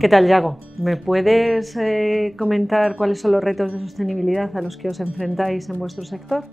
¿Qué tal, Yago? ¿Me puedes eh, comentar cuáles son los retos de sostenibilidad a los que os enfrentáis en vuestro sector?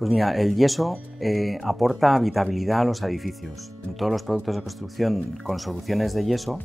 Pues mira, el yeso eh, aporta habitabilidad a los edificios. Todos los productos de construcción con soluciones de yeso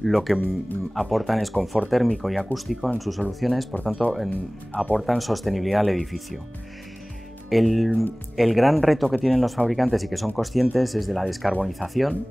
lo que mm, aportan es confort térmico y acústico en sus soluciones, por tanto aportan sostenibilidad al edificio. El, el, gran reto que tienen los fabricantes y que son conscientes es de la descarbonización,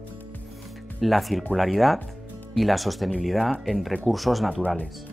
la circularidad y la sostenibilidad en recursos naturales.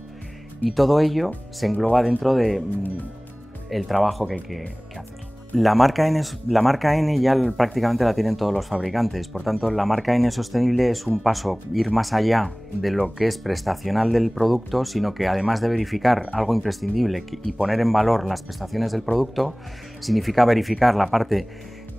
Y todo ello se engloba dentro del mm, trabajo que hay que, hacer. La marca, N, la marca N ya prácticamente la tienen todos los fabricantes, por tanto la marca N sostenible es un paso, ir más allá de lo que es prestacional del producto, sino que además de verificar algo imprescindible y poner en valor las prestaciones del producto, significa verificar la parte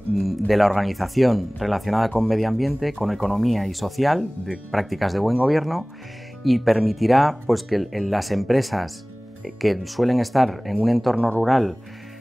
de la organización relacionada con medio ambiente, con economía y social, de prácticas de buen gobierno, y permitirá pues, que las empresas que suelen estar en un entorno rural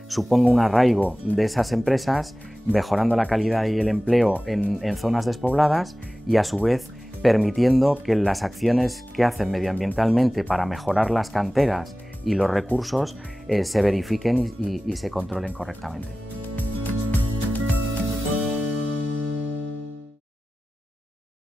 suponga un arraigo de esas empresas, mejorando la calidad y el empleo en, zonas despobladas y a su vez permitiendo que las acciones que hacen medioambientalmente para mejorar las canteras y los recursos eh, se verifiquen y se controlen correctamente.